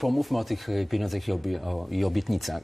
pomówmy o tych e, pieniądzach i, obie, o, i obietnicach.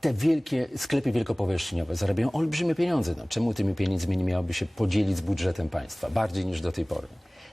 Te wielkie sklepy wielkopowierzchniowe zarabiają olbrzymie pieniądze. No, czemu tymi pieniędzmi nie miałoby się podzielić z budżetem państwa? Bardziej niż do tej pory.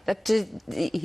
Znaczy,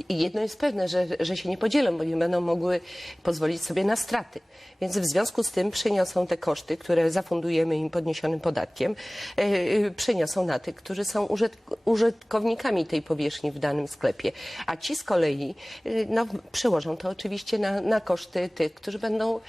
jedno jest pewne, że, że się nie podzielą, bo nie będą mogły pozwolić sobie na straty. Więc w związku z tym przeniosą te koszty, które zafundujemy im podniesionym podatkiem, e, e, przeniosą na tych, którzy są użytk- użytkownikami tej powierzchni w danym sklepie. A ci z kolei e, no, przełożą to oczywiście na, na koszty tych, którzy będą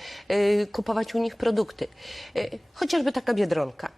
kupować u nich produkty. Chociażby taka biedronka.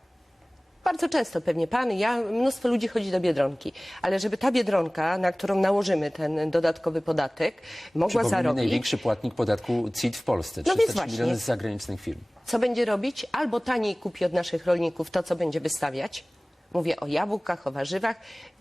Bardzo często pewnie pan, ja, mnóstwo ludzi chodzi do Biedronki, ale żeby ta Biedronka, na którą nałożymy ten dodatkowy podatek, mogła Przypomnijmy, zarobić, największy płatnik podatku CIT w Polsce. No więc 303 właśnie. miliony z zagranicznych firm. co będzie robić? Albo taniej kupi od naszych rolników to, co będzie wystawiać. Mówię o jabłkach, o warzywach.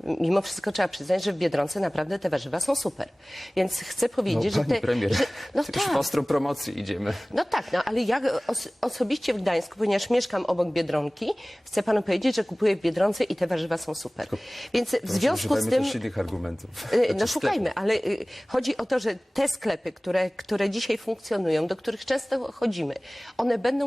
Mimo wszystko trzeba przyznać, że w Biedronce naprawdę te warzywa są super. Więc chcę powiedzieć, że pani te... premier, Że, no tak. w ostrą promocję idziemy. No tak, no ale ja os osobiście w Gdańsku, ponieważ mieszkam obok Biedronki, chcę panu powiedzieć, że kupuję w Biedronce i te warzywa są super. Więc w związku z tym... innych argumentów. Y, Znaczy No szukajmy, ale y, chodzi o to, że te sklepy, które, które dzisiaj funkcjonują, do których często chodzimy, one będą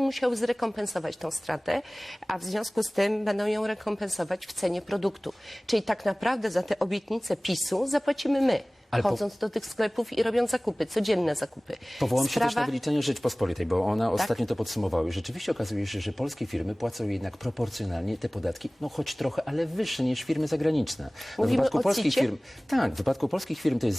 musiały zrekompensować tą stratę, a w związku z tym będą ją rekompensować w cenie produktu. Czyli tak naprawdę za te obietnice PiSu zapłacimy my, Ale po- chodząc do tych sklepów i robiąc zakupy, codzienne zakupy. Powołam się też na wyliczenie Rzeczpospolitej, bo ona Tak. ostatnio to podsumowała. I rzeczywiście okazuje się, że polskie firmy płacą jednak proporcjonalnie te podatki, no choć trochę, ale wyższe niż firmy zagraniczne. No, w Mówimy wypadku o polskich CIT-cie? firm, tak, w wypadku polskich firm to jest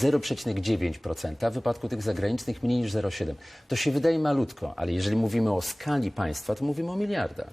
0,9%, a w wypadku tych zagranicznych mniej niż 0,7%. To się wydaje malutko, ale jeżeli mówimy o skali państwa, to mówimy o miliardach.